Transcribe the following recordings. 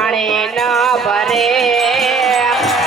પાણી ન ભરે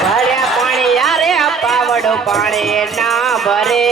ભર્યા પાણી યારે પાવડું પાણી ના ભરે.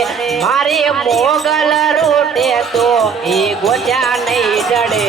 મારી મોગલ રૂટે તો એ ગોજા નહીં જડે,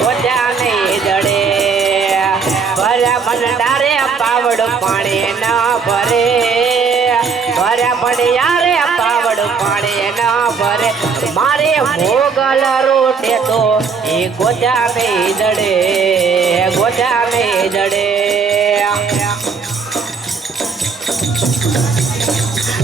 ગોજા નહીં જડે. ભર્યા ભંડારે પાવડું પાણી ન ભરે ભર્યા ભંડિયા રે પાવડું પાણી ના ભરે. મારે મોગલ રૂટે તો એ ગોજા નહીં જડે. નહીં જડે.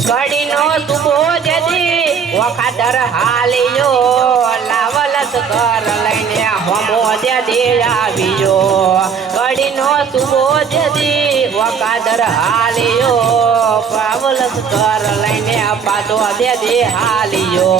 કડીનો તુબો જદી વખાતર હાલ્યો લાવલસ કર લઈને હમો જદી આવ્યો કડીનો તુબો જદી વખાતર હાલ્યો પાવલસ કર લઈને પાતો દેદી હાલ્યો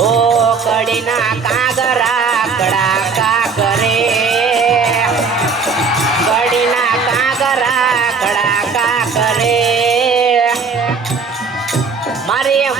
ઓ કડીના કાગરા કડા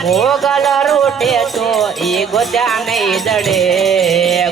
મોગલ રૂટે તો એ ગોજા નહીં જડે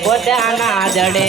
ગોજા ના જડે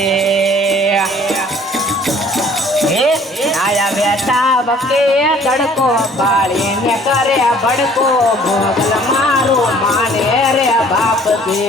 આયા બેટા બકે તડકો બાળીને કરે ભડકો મોગલ મારું માને રે બાપ છે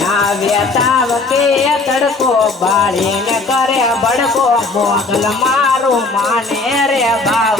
ના બેટા બકે તડકો બાળીને કરે ભડકો મોગલ મારું માને રે બાપ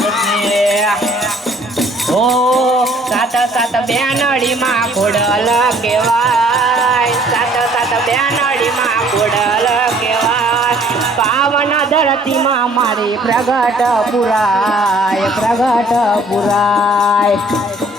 સાત સાત બેનડીમાં ઘોડલ કેવાય સાત સાત બેનડીમાં ઘોડલ કેવાય પાવન ધરતીમાં મારી પ્રગટ પુરાય પ્રગટ પુરાય.